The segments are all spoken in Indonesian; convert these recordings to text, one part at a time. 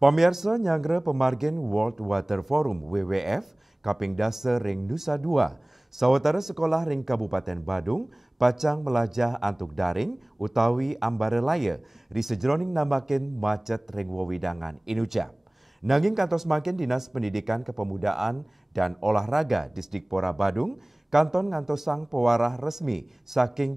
Pemirsa nyangre pemargin World Water Forum WWF Kaping Dasa Ring Nusa Dua. Sawatara sekolah Ring Kabupaten Badung pacang melajah antuk daring utawi ambare laya di namakin macet ring wawidangan inucap. Nanging kantor semakin Dinas Pendidikan Kepemudaan dan Olahraga Distrik Pora Badung kanton ngantosang pewarah resmi saking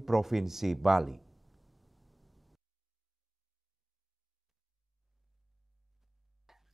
Provinsi Bali.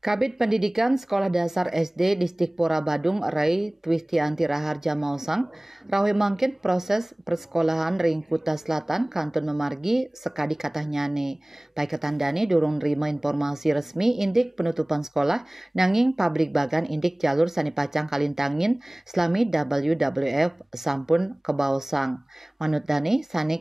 Kabit Pendidikan Sekolah Dasar SD Distrik Pora Badung Rai Twistianti Raharja Mausang rawe mangkin proses persekolahan ring Kuta Selatan kantun memargi sekadi kata nyane. Baik ketandani durung nerima informasi resmi indik penutupan sekolah nanging pabrik bagan indik jalur sani pacang kalintangin selami WWF sampun kebausang. Manut dani sani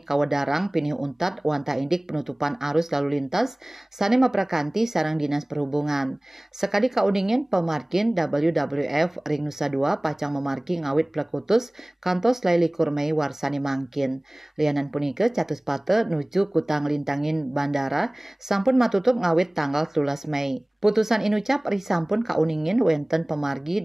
kawadarang pinih untat wanta indik penutupan arus lalu lintas sani maprakanti sarang dinas perhubungan. Sekali kauningin pemarkin WWF Ring Nusa Dua pacang memarki ngawit plekutus kantos laili kurmei warsani mangkin. Lianan punike catus pate nuju kutang lintangin bandara sampun matutup ngawit tanggal 13 Mei. Putusan inucap risampun kauningin wenten pemargi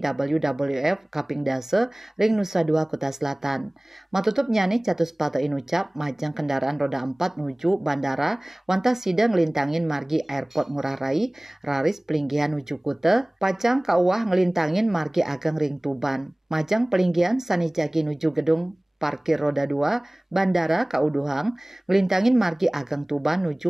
WWF Kaping Dase Ring Nusa Dua Kota Selatan. Matutup nyani catus pata inucap majang kendaraan roda 4 nuju bandara wanta sidang lintangin margi airport Ngurah Rai raris pelinggihan nuju kute pacang kauah ngelintangin margi ageng Ring Tuban. Majang pelinggihan sanijagi nuju gedung parkir roda 2 Bandara Kauduhang ngelintangin margi Ageng Tuban nuju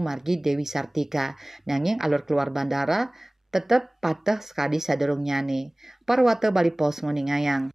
margi Dewi Sartika. Nanging alur keluar bandara tetep patah sekali saderung nyane. Parwata Bali Pos nguningayang.